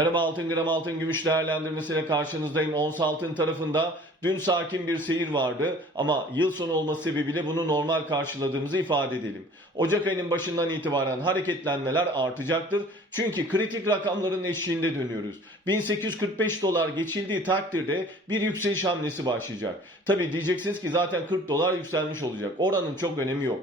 Merhaba altın gram altın gümüş değerlendirmesiyle karşınızdayım. Ons altın tarafında dün sakin bir seyir vardı ama yıl sonu olması sebebiyle bunu normal karşıladığımızı ifade edelim. Ocak ayının başından itibaren hareketlenmeler artacaktır. Çünkü kritik rakamların eşiğinde dönüyoruz. 1845 dolar geçildiği takdirde bir yükseliş hamlesi başlayacak. Tabi diyeceksiniz ki zaten 40 dolar yükselmiş olacak. Oranın çok önemi yok.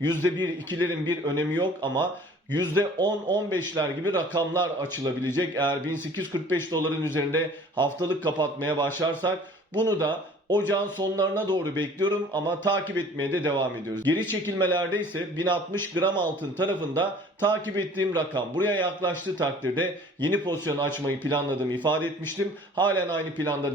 %1, ikilerin bir önemi yok ama %10-15'ler gibi rakamlar açılabilecek. Eğer 1845 doların üzerinde haftalık kapatmaya başlarsak bunu da ocağın sonlarına doğru bekliyorum ama takip etmeye de devam ediyoruz. Geri çekilmelerde ise 1060 gram altın tarafında takip ettiğim rakam buraya yaklaştığı takdirde yeni pozisyon açmayı planladığımı ifade etmiştim. Halen aynı planda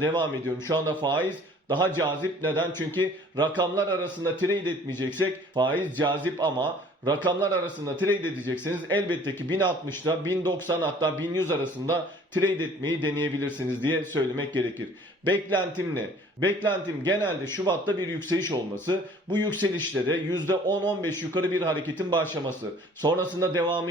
devam ediyorum. Şu anda faiz daha cazip. Neden? Çünkü rakamlar arasında trade etmeyeceksek faiz cazip ama rakamlar arasında trade edecekseniz elbette ki 1060'da 1090 hatta 1100 arasında trade etmeyi deneyebilirsiniz diye söylemek gerekir. Beklentim ne? Beklentim genelde Şubat'ta bir yükseliş olması. Bu yükselişte de %10-15 yukarı bir hareketin başlaması. Sonrasında devamı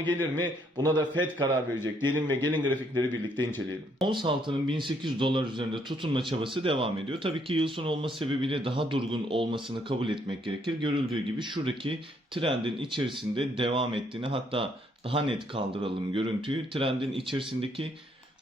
gelir mi? Buna da FED karar verecek. Diyelim ve gelin grafikleri birlikte inceleyelim. Ons altının 1800 dolar üzerinde tutunma çabası devam ediyor. Tabii ki yıl sonu olması sebebiyle daha durgun olmasını kabul etmek gerekir. Görüldüğü gibi şuradaki trendin içerisinde devam ettiğini hatta daha net kaldıralım görüntüyü. Trendin içerisindeki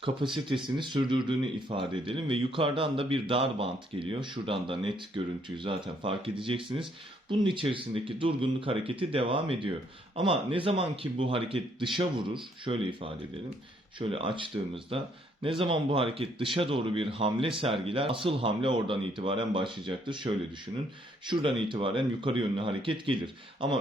kapasitesini sürdürdüğünü ifade edelim ve yukarıdan da bir dar bant geliyor. Şuradan da net görüntüyü zaten fark edeceksiniz. Bunun içerisindeki durgunluk hareketi devam ediyor. Ama ne zaman ki bu hareket dışa vurur, şöyle ifade edelim. Şöyle açtığımızda ne zaman bu hareket dışa doğru bir hamle sergiler asıl hamle oradan itibaren başlayacaktır. Şöyle düşünün. Şuradan itibaren yukarı yönlü hareket gelir. Ama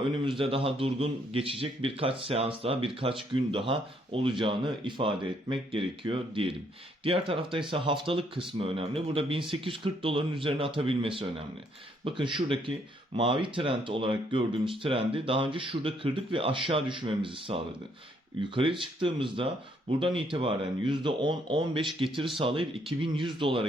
önümüzde daha durgun geçecek birkaç seans daha birkaç gün daha olacağını ifade etmek gerekiyor diyelim. Diğer tarafta ise haftalık kısmı önemli. Burada 1840 doların üzerine atabilmesi önemli. Bakın şuradaki mavi trend olarak gördüğümüz trendi daha önce şurada kırdık ve aşağı düşmemizi sağladı. Yukarı çıktığımızda buradan itibaren %10-15 getiri sağlayıp 2100 dolara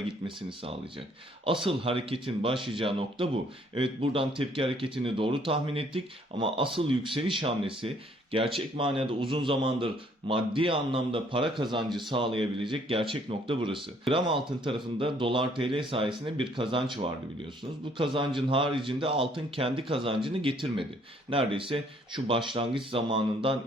gitmesini sağlayacak. Asıl hareketin başlayacağı nokta bu. Evet buradan tepki hareketini doğru tahmin ettik ama asıl yükseliş hamlesi gerçek manada uzun zamandır maddi anlamda para kazancı sağlayabilecek gerçek nokta burası. Gram altın tarafında dolar TL sayesinde bir kazanç vardı biliyorsunuz. Bu kazancın haricinde altın kendi kazancını getirmedi. Neredeyse şu başlangıç zamanından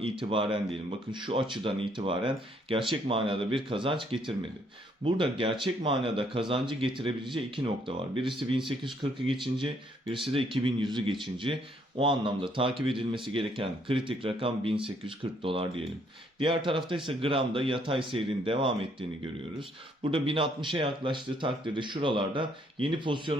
itibaren diyelim. Bakın şu açıdan itibaren gerçek manada bir kazanç getirmedi. Burada gerçek manada kazancı getirebileceği iki nokta var. Birisi 1840'ı geçince, birisi de 2100'ü geçince. O anlamda takip edilmesi gereken kritik rakam 1840 dolar diyelim. Diğer tarafta ise gramda yatay seyrin devam ettiğini görüyoruz. Burada 1060'a yaklaştığı takdirde şuralarda yeni pozisyon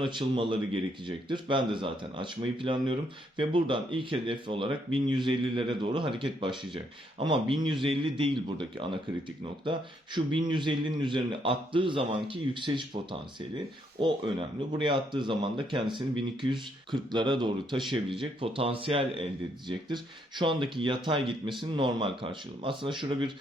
açılmaları gerekecektir. Ben de zaten açmayı planlıyorum ve buradan ilk hedef olarak 1150'lere doğru hareket başlayacak. Ama 1150 değil buradaki ana kritik nokta. Şu 1150'nin üzerine attığı zamanki yükseliş potansiyeli o önemli. Buraya attığı zaman da kendisini 1240'lara doğru taşıyabilecek potansiyel elde edecektir. Şu andaki yatay gitmesini normal karşılıyorum. Aslında şurada bir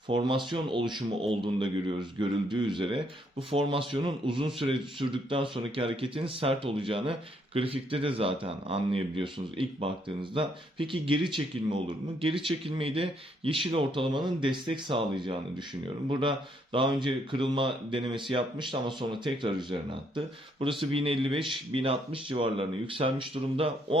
formasyon oluşumu olduğunu da görüyoruz görüldüğü üzere. Bu formasyonun uzun süre sürdükten sonraki hareketin sert olacağını grafikte de zaten anlayabiliyorsunuz ilk baktığınızda. Peki geri çekilme olur mu? Geri çekilmeyi de yeşil ortalamanın destek sağlayacağını düşünüyorum. Burada daha önce kırılma denemesi yapmıştı ama sonra tekrar üzerine attı. Burası 1055-1060 civarlarına yükselmiş durumda. O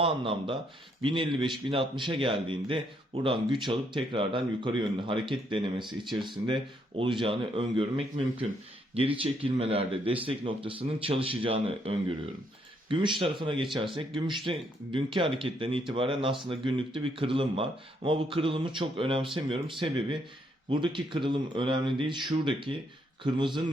anlamda 1055-1060'a geldiğinde buradan güç alıp tekrardan yukarı yönlü hareket denemesi içerisinde olacağını öngörmek mümkün. Geri çekilmelerde destek noktasının çalışacağını öngörüyorum. Gümüş tarafına geçersek gümüşte dünkü hareketten itibaren aslında günlükte bir kırılım var. Ama bu kırılımı çok önemsemiyorum. Sebebi buradaki kırılım önemli değil. Şuradaki kırmızının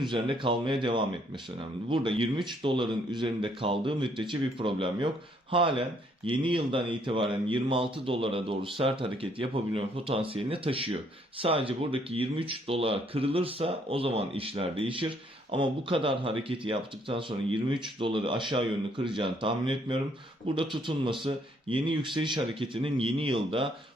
üzerinde kalmaya devam etmesi önemli. Burada 23 doların üzerinde kaldığı müddetçe bir problem yok. Halen yeni yıldan itibaren 26 dolara doğru sert hareket yapabilme potansiyelini taşıyor. Sadece buradaki 23 dolar kırılırsa o zaman işler değişir. Ama bu kadar hareketi yaptıktan sonra 23 doları aşağı yönlü kıracağını tahmin etmiyorum. Burada tutunması yeni yükseliş hareketinin yeni yılda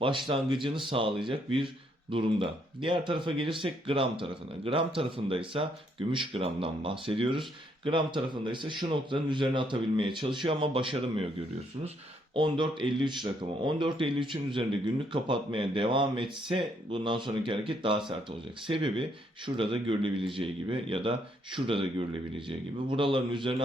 başlangıcını sağlayacak bir durumda. Diğer tarafa gelirsek gram tarafına. Gram tarafında ise gümüş gramdan bahsediyoruz. Gram tarafında ise şu noktanın üzerine atabilmeye çalışıyor ama başaramıyor görüyorsunuz. 14.53 rakamı. 14.53'ün üzerinde günlük kapatmaya devam etse bundan sonraki hareket daha sert olacak. Sebebi şurada görülebileceği gibi ya da şurada görülebileceği gibi. Buraların üzerine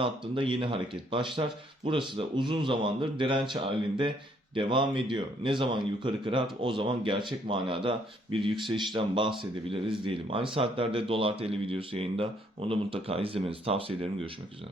attığında yeni hareket başlar. Burası da uzun zamandır direnç halinde devam ediyor. Ne zaman yukarı kırar o zaman gerçek manada bir yükselişten bahsedebiliriz diyelim. Aynı saatlerde dolar TL videosu yayında. Onu da mutlaka izlemenizi tavsiye ederim. Görüşmek üzere.